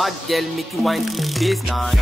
Bad girl, make you wine to nah.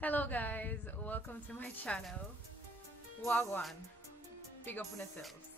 Hello guys, welcome to my channel. Wagwan, big up on yourselves.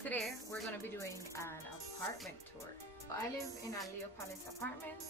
Today we're gonna be doing an apartment tour. I live in a Leo Palace apartment.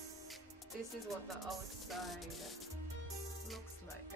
This is what the outside looks like.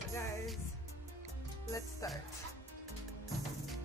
So guys, let's start.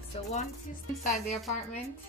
So once you're inside the apartment,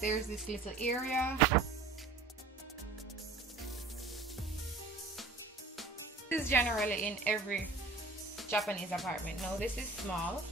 there's this little area This is generally in every Japanese apartment. No, this is small.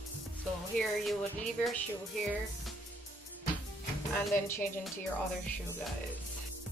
So here you would leave your shoe here and then change into your other shoe, guys.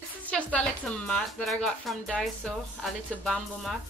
This is just a little mat that I got from Daiso, a little bamboo mat.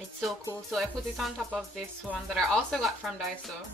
It's so cool. So I put it on top of this one that I also got from Daiso.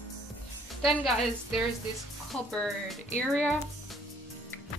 Then guys, there's this cupboard area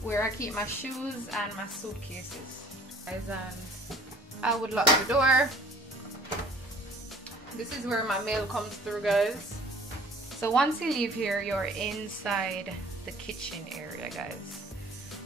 where I keep my shoes and my suitcases and I would lock the door. This is where my mail comes through guys. So once you leave here you're inside the kitchen area guys.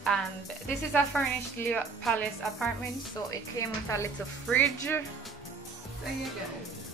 And this is a furnished Palace apartment so it came with a little fridge. So yeah guys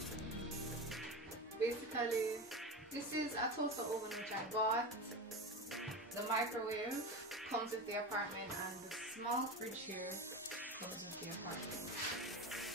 basically this is a toaster oven which I bought the microwave comes with the apartment and the small fridge here comes with the apartment.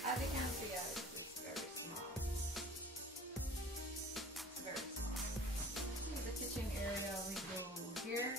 As you can see, guys, it's very small. It's very small. In the kitchen area, we go here,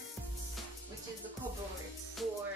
which is the cupboard for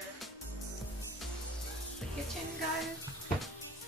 the kitchen, guys.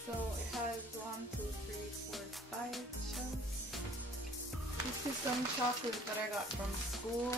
So it has one, two, three, four, five shelves. This is some chocolate that I got from school.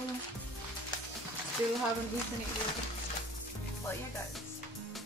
Still haven't eaten it yet. But yeah, guys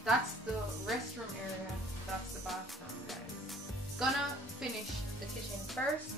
that's the restroom area. That's the bathroom guys. Gonna finish the kitchen first.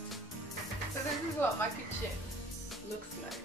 So this is what my kitchen looks like.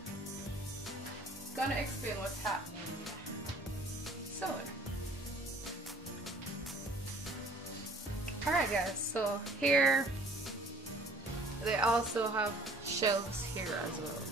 Gonna explain what's happening. Soon alright guys. So here they also have shelves here as well.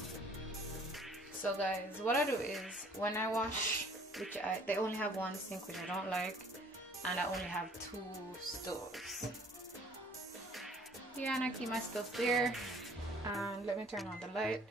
So guys what I do is when I wash which I they only have one sink which I don't like and I only have two stoves. Yeah and I keep my stuff there. And let me turn on the light.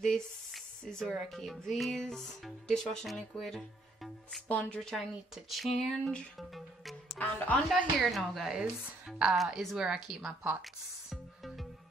This is where I keep these. Dishwashing liquid sponge which I need to change. And under here now guys uh, is where I keep my pots.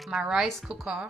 My rice cooker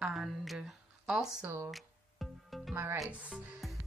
and also my rice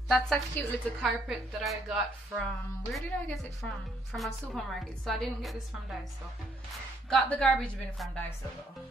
that's a cute little carpet that I got from, where did I get it from? From a supermarket. So I didn't get this from Daiso. Got the garbage bin from Daiso though.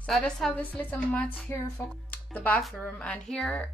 So I just have this little mat here for the bathroom and here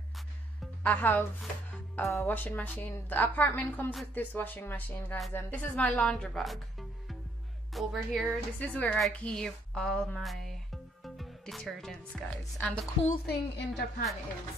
I have a washing machine. The apartment comes with this washing machine guys and this is my laundry bag. Over here, this is where I keep all my detergents guys. And the cool thing in Japan is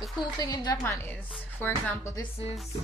the cool thing in Japan is for example this is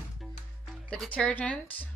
the detergent.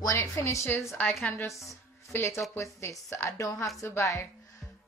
When it finishes I can just fill it up with this. I don't have to buy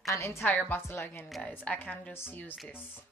an entire bottle again guys. I can just use this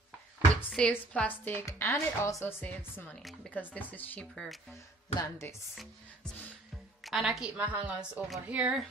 which saves plastic and it also saves money because this is cheaper than this. And I keep my hangers over here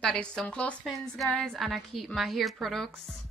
that is some clothespins guys and I keep my hair products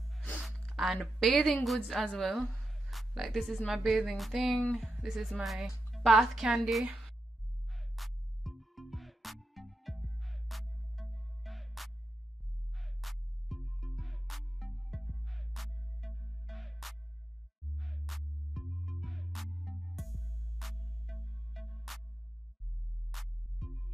and bathing goods as well. Like this is my bathing thing. This is my bath candy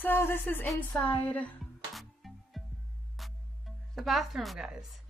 So this is inside the bathroom, guys.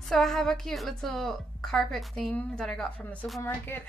So I have a cute little carpet thing that I got from the supermarket.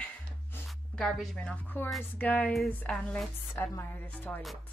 Garbage bin, of course, guys. And let's admire this toilet.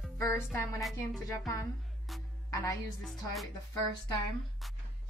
The first time when I came to Japan, and I used this toilet the first time,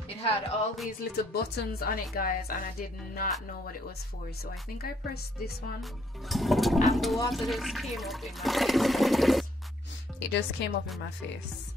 it had all these little buttons on it guys and I did not know what it was for so I think I pressed this one and the water just came up in my face. it just came up in my face.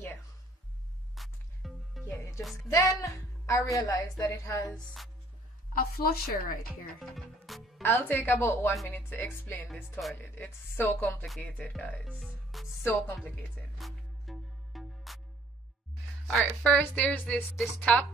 Yeah. Yeah, it just. Then I realized that it has a flusher right here. I'll take about one minute to explain this toilet. It's so complicated, guys. So complicated. Alright, first there's this this tap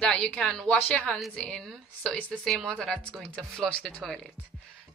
that you can wash your hands in. So it's the same water that's going to flush the toilet.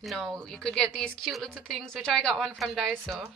No, you could get these cute little things, which I got one from Daiso,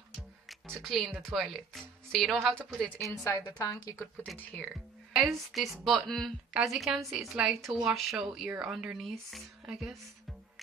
to clean the toilet. So you don't have to put it inside the tank, you could put it here. Guys, this button, as you can see, it's like to wash out your underneath, I guess.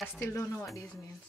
I still don't know what this means.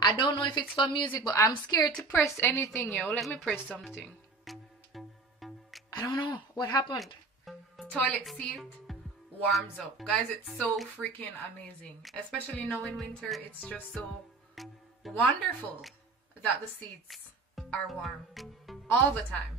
I don't know if it's for music, but I'm scared to press anything, yo. Let me press something. I don't know. What happened? Toilet seat warms up. Guys, it's so freaking amazing. Especially now in winter, it's just so wonderful that the seats are warm all the time.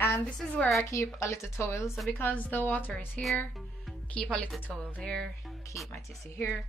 And this is where I keep a little towel. So because the water is here, keep a little towel there, keep my tissue here.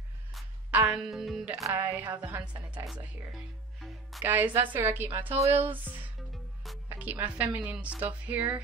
And I have the hand sanitizer here. Guys, that's where I keep my towels. I keep my feminine stuff here.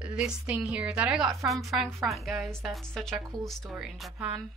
This thing here that I got from Francfranc, guys. That's such a cool store in Japan.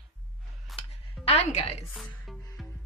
And guys,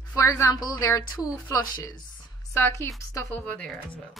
for example, there are two flushes. So I keep stuff over there as well.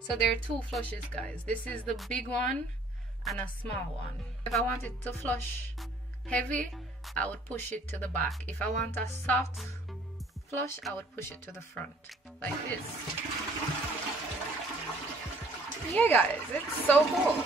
So there are two flushes, guys. This is the big one and a small one. If I want it to flush heavy, I would push it to the back. If I want a soft flush, I would push it to the front, like this. Yeah, guys, it's so cool.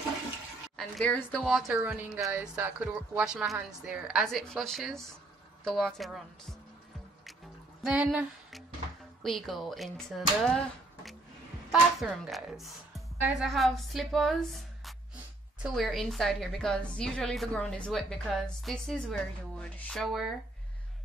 And there's the water running, guys, so I could wash my hands there. As it flushes, the water runs. Then we go into the bathroom, guys. Guys, I have slippers to wear inside here because usually the ground is wet because this is where you would shower,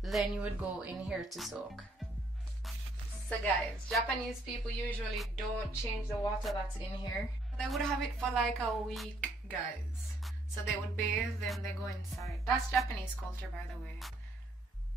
then you would go in here to soak. So guys, Japanese people usually don't change the water that's in here. They would have it for like a week, guys. So they would bathe, then they go inside. That's Japanese culture, by the way.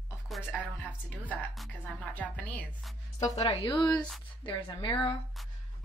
Of course, I don't have to do that because I'm not Japanese. Stuff that I used, there's a mirror,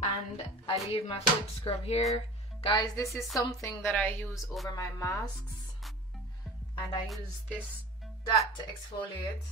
and I leave my foot scrub here guys this is something that I use over my masks and I use this that to exfoliate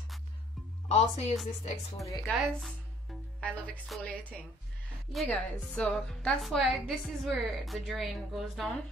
also use this to exfoliate guys I love exfoliating. Yeah guys so that's why this is where the drain goes down.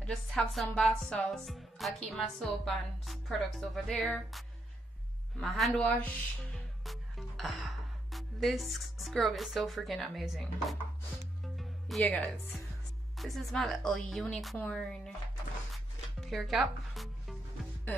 I just have some bath salts. I keep my soap and products over there. My hand wash. This scrub is so freaking amazing. Yeah guys. This is my little unicorn hair cap.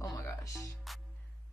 Oh my gosh.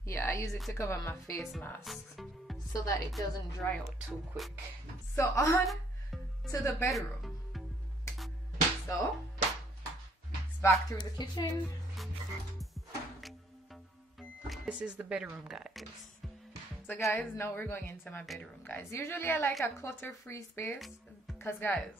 Yeah I use it to cover my face mask so that it doesn't dry out too quick so on to the bedroom so it's back through the kitchen this is the bedroom guys so guys, now we're going into my bedroom, guys. Usually I like a clutter-free space because guys,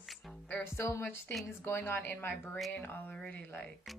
there's so much things going on in my brain already. Like,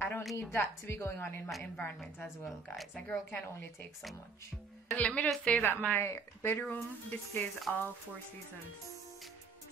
I don't need that to be going on in my environment as well, guys. A girl can only take so much. Let me just say that my bedroom displays all four seasons.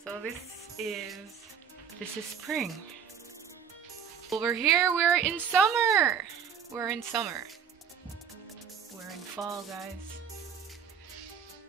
So this is, this is spring. Over here, we're in summer. We're in summer. We're in fall, guys.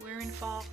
We're in fall.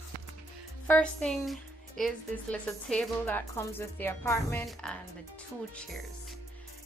First thing is this little table that comes with the apartment and the two chairs.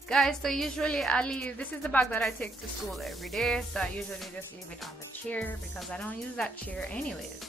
Guys, so usually I leave, this is the bag that I take to school every day, so I usually just leave it on the chair because I don't use that chair anyways.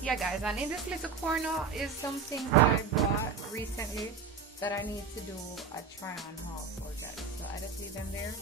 Yeah guys, and in this little corner is something that I bought recently that I need to do a try on haul for guys. So I just leave them there.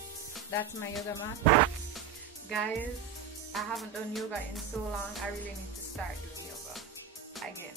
That's my yoga mat. Guys, I haven't done yoga in so long. I really need to start doing yoga again.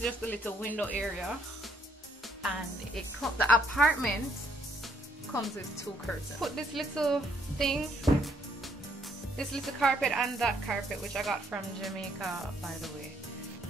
Just a little window area, and it the apartment comes with two curtains. Put this little thing, this little carpet and that carpet, which I got from Jamaica, by the way.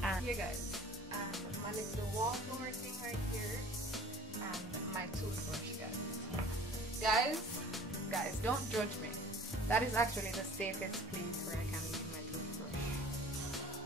And here, guys, and my little wall floor thing right here, and my toothbrush, guys. Guys, guys, don't judge me. That is actually the safest place where I can leave my toothbrush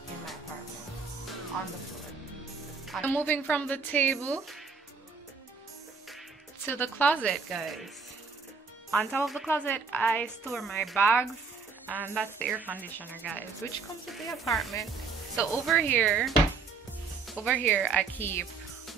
in my apartment. on the floor. I'm moving from the table to the closet, guys. On top of the closet, I store my bags, and that's the air conditioner, guys, which comes with the apartment. So over here, over here, I keep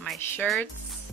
my shirts.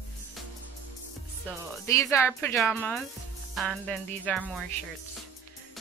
So these are pajamas, and then these are more shirts.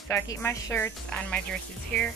So I keep my shirts and my dresses here.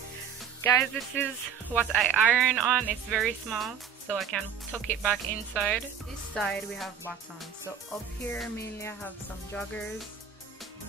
Guys, this is what I iron on. It's very small, so I can tuck it back inside. This side we have buttons. So up here mainly I have some joggers,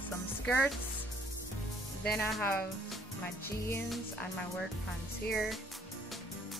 some skirts. Then I have my jeans and my work pants here.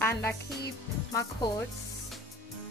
And I keep my coats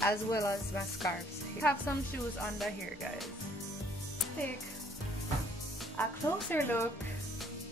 as well as my scarves. I have some shoes under here, guys. Take a closer look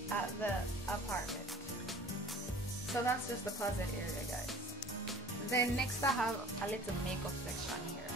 at the apartment. So that's just the closet area guys. Then next I have a little makeup section here.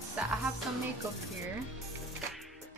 So I have some makeup here.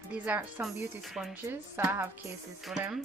These are some beauty sponges. So I have cases for them.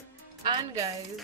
And guys,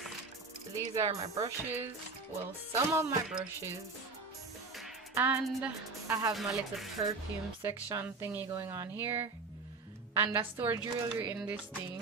these are my brushes. Well, some of my brushes. And I have my little perfume section thingy going on here. And I store jewelry in this thing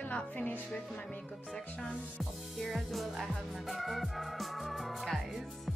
still not finished with my makeup section. Up here as well, I have my makeup, guys.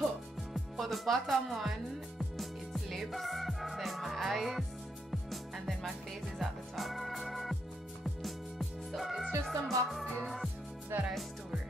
For the bottom one, it's lips, then my eyes, and then my face is at the top. So it's just some boxes that I store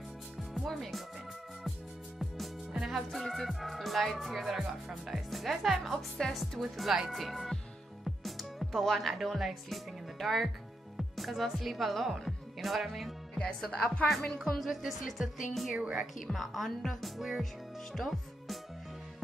more makeup in. And I have two little lights here that I got from Dyson. Guys, I'm obsessed with lighting. For one, I don't like sleeping in the dark because I'll sleep alone. You know what I mean? Guys, so the apartment comes with this little thing here where I keep my underwear stuff.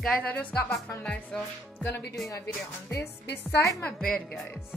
Guys, I just got back from Daiso. Gonna be doing a video on this beside my bed, guys.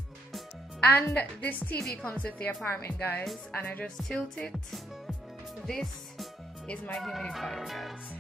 And this TV comes with the apartment, guys. And I just tilt it. This is my humidifier, guys.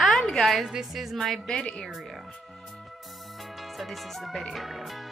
And guys, this is my bed area. So this is the bed area.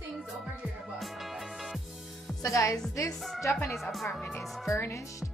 Things over here. So guys, this Japanese apartment is furnished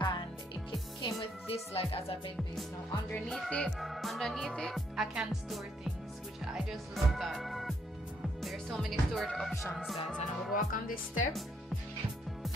and it came with this like as a bed base. Now underneath it, underneath it, I can store things, which I just love that. There are so many storage options, guys. And I would walk on this step,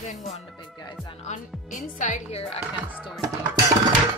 then go on the bed, guys. And on inside here, I can store things.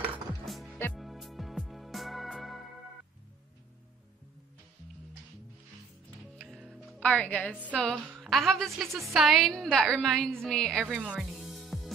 Alright guys, so I have this little sign that reminds me every morning,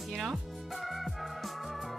you know?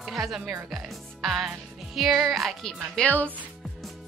It has a mirror guys. And here I keep my bills,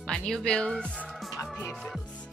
my new bills, my pay bills.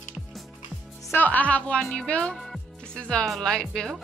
So I have one new bill. This is a light bill.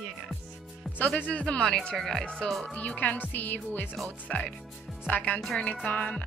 Yeah guys. So this is the monitor guys. So you can see who is outside. So I can turn it on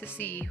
to see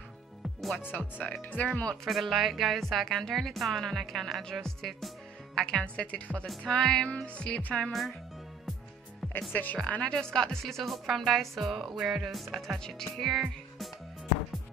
what's outside. The remote for the light guys so I can turn it on and I can adjust it. I can set it for the time, sleep timer, etc. And I just got this little hook from Daiso where I just attach it here.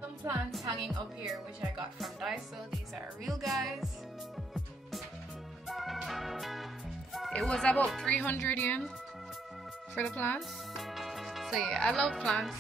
Some plants hanging up here which I got from Daiso. These are real guys. It was about 300 yen for the plants. So yeah, I love plants.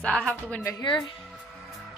So I have the window here.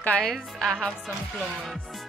Guys, I have some clothes.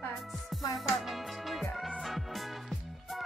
That's my apartment tour, guys.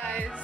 Guys,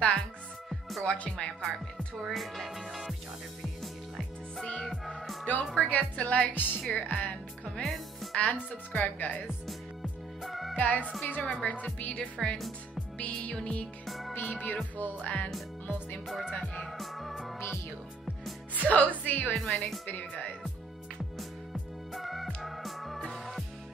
thanks for watching my apartment tour. Let me know which other videos you'd like to see. Don't forget to like, share, and comment, and subscribe, guys. Guys, please remember to be different, be unique, be beautiful, and most importantly, be you. So see you in my next video guys.